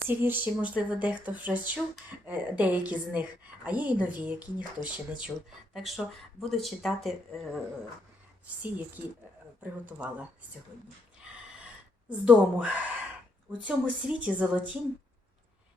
Ці вірші, можливо, дехто вже чув, е, деякі з них, а є і нові, які ніхто ще не чув. Так що буду читати е, всі, які е, приготувала сьогодні. З дому. У цьому світі золотім,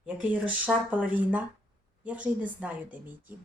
який розшарпала війна, я вже й не знаю, де мій дім.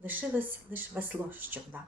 Лишилось лиш весло з човна.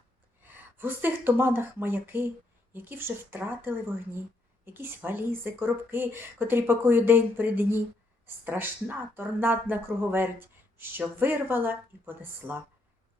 В густих туманах маяки, які вже втратили вогні, якісь валізи, коробки, котрі пакую день при дні. Страшна торнадна круговерть, що вирвала і понесла.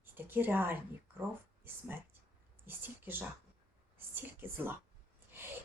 І такі реальні кров і смерть, і стільки жаху, стільки зла.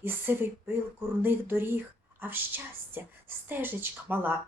І сивий пил курних доріг, а в щастя стежечка мала.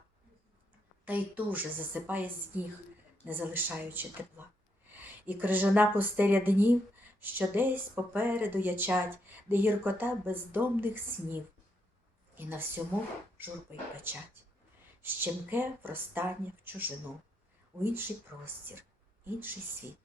Та й дуже засипає сніг, не залишаючи тепла. І крижана пустеля днів, що десь попереду ячать, де гіркота бездомних снів, і на всьому журби й печать. Щемке вростання в чужину, у інший простір, інший світ.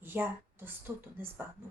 Я достоту не збагну,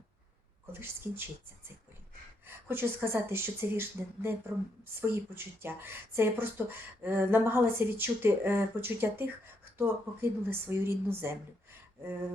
коли ж скінчиться цей політ. Хочу сказати, що це вірш не, не про свої почуття. Це я просто е, намагалася відчути е, почуття тих, хто покинули свою рідну землю е,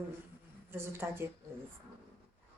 в результаті е,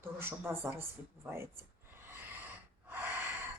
того, що в нас зараз відбувається.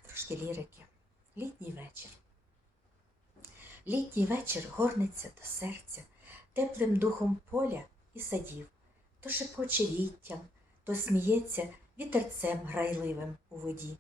Трошки лірики. Літній вечір. Літній вечір горниться до серця теплим духом поля і садів, то шепоче віттям, то сміється вітерцем грайливим у воді.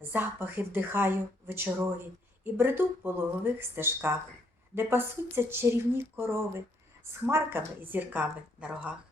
Запахи вдихаю вечорові і бреду по лугових стежках, де пасуться чарівні корови з хмарками і зірками на рогах.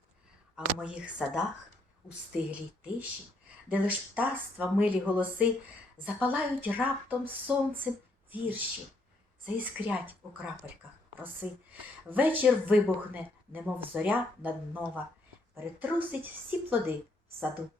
А в моїх садах у стиглій тиші, де лиш птаства милі голоси запалають раптом сонцем вірші, заіскрять у крапельках роси. Вечір вибухне, немов зоря над нова, перетрусить всі плоди в саду.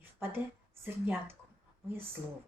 І впаде зернятком моє слово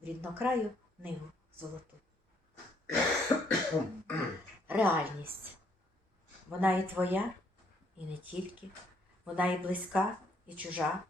в ріднокраю ниву золоту. Реальність. Вона і твоя, і не тільки. Вона і близька, і чужа.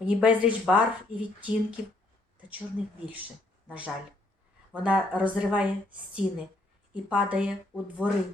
Ній безліч барв і відтінків, та чорних більше, на жаль. Вона розриває стіни і падає у двори.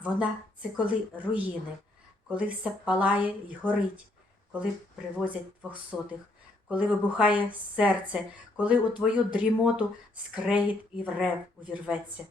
Вона це коли руїни, коли все палає й горить, коли привозять двохсотих, коли вибухає серце, коли у твою дрімоту скреїть і врев увірветься,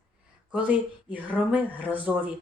коли і громи грозові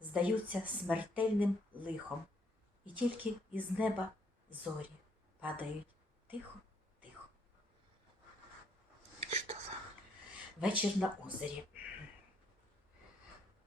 здаються смертельним лихом, і тільки із неба зорі падають тихо, тихо. Вечір на озері.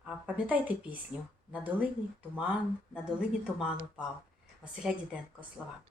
А пам'ятаєте пісню На долині туман, на долині туман упав. Василя Діденко слова.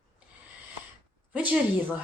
Вечоріло,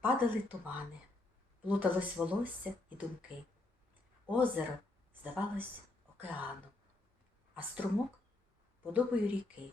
падали тумани, плуталось волосся і думки. Озеро здавалось океаном, а струмок подобою ріки.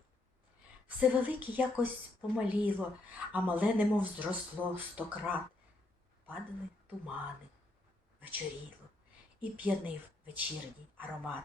Все велике якось помаліло, а мале немов зросло стократ. Падали тумани, вечоріло, і п'янив вечірній аромат.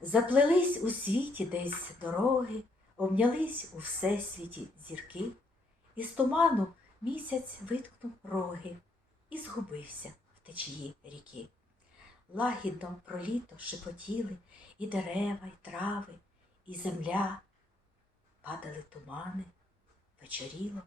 Заплелись у світі десь дороги, обнялись у всесвіті зірки, і з туману місяць виткнув роги і згубився в течії ріки. Лагідно про літо шепотіли і дерева, і трави, і земля. Падали тумани, вечоріло,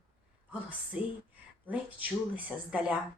голоси ледь чулися здаля.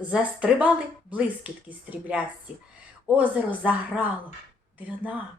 Застрибали блискітки стріблясті, озеро заграло, дивина,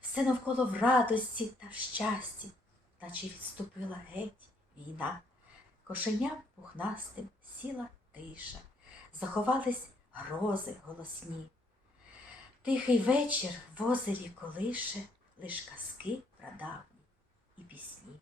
все навколо в радості та в щасті, наче відступила геть війна. Кошеням пухнастим сіла тиша, заховались грози голосні. Тихий вечір в озері колише лиш казки прадавні і пісні.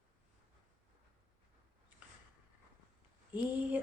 І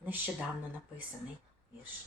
нещодавно написаний вірш.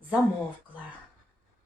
Замовкла,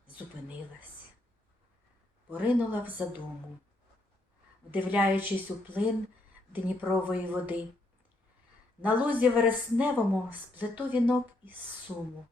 зупинилась, поринула в задуму, вдивляючись у плин Дніпрової води. На лузі вересневому сплету вінок із суму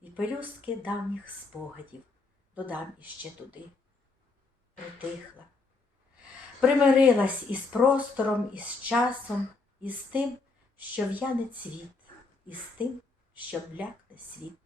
і пелюстки давніх спогадів додам іще туди. Притихла, примирилась із простором, із часом, із тим, що в'яне цвіт, із тим, що блякне світ.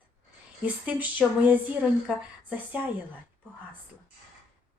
і з тим, що моя зіронька засяяла й погасла,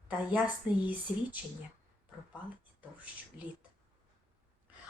та ясне її свідчення пропалить товщу літ.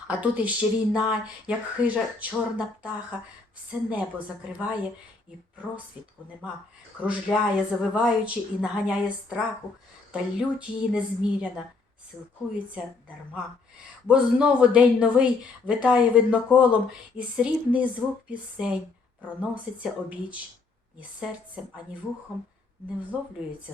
А тут іще війна, як хижа чорна птаха, все небо закриває, і просвітку нема, кружляє, завиваючи і наганяє страху, та лють її незміряна, силкується дарма. Бо знову день новий витає видноколом, і срібний звук пісень проноситься обіч. Ні серцем, ані вухом не вловлюється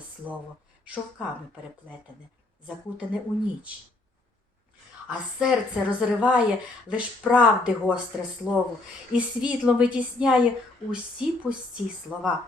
слово, шовками переплетене, закутане у ніч. А серце розриває лиш правди гостре слово, і світло витісняє усі пусті слова.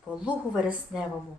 По лугу вересневому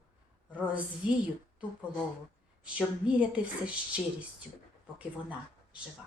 розвію ту полову, щоб міряти все щирістю, поки вона жива.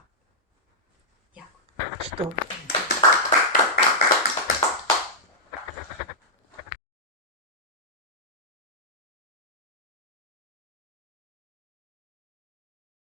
Дякую.